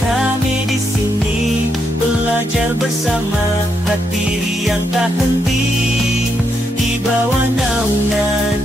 kami di sini belajar bersama hati yang tak henti di bawah naungan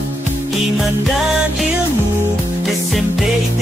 iman dan ilmu SMP IT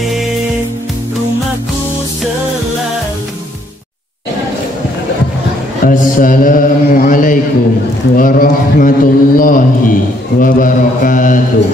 rumahku selalu. Assalamualaikum warahmatullahi wabarakatuh.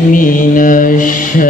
من الشيطان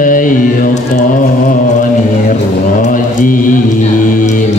الرجيم.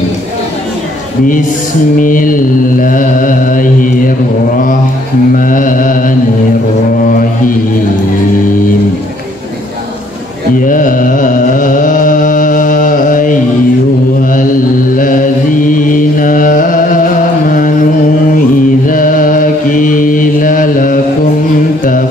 بسم الله الرحمن الرحيم. يا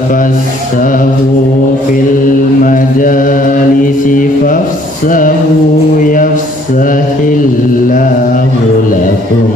تفسحوا في المجالس فافسحوا يفسح الله لكم.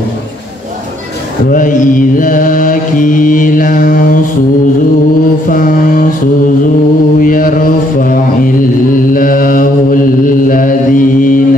وإذا قيل انصزوا فانصزوا يرفع الله الذين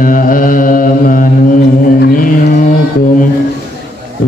آمنوا منكم.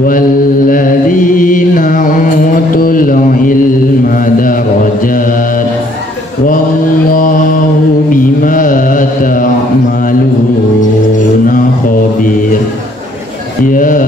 والذين أوتوا العلم درجات والله بما تعملون خبير. يا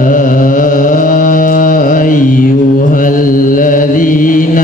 أيها الذين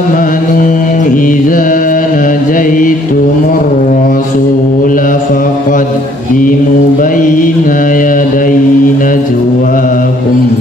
آمنوا إذا نجيتم الرسول فقدموا بين يدي نجواكم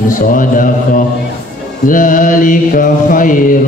صدقة. ذلك خير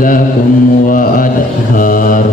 لكم وأدهار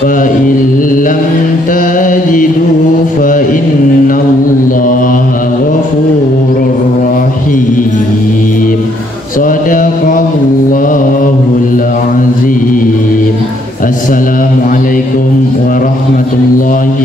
فإن لم تجدوا فإن الله غفور رحيم. صدق الله العظيم. السلام عليكم ورحمة الله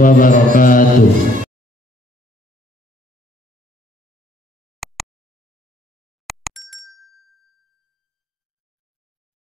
وبركاته.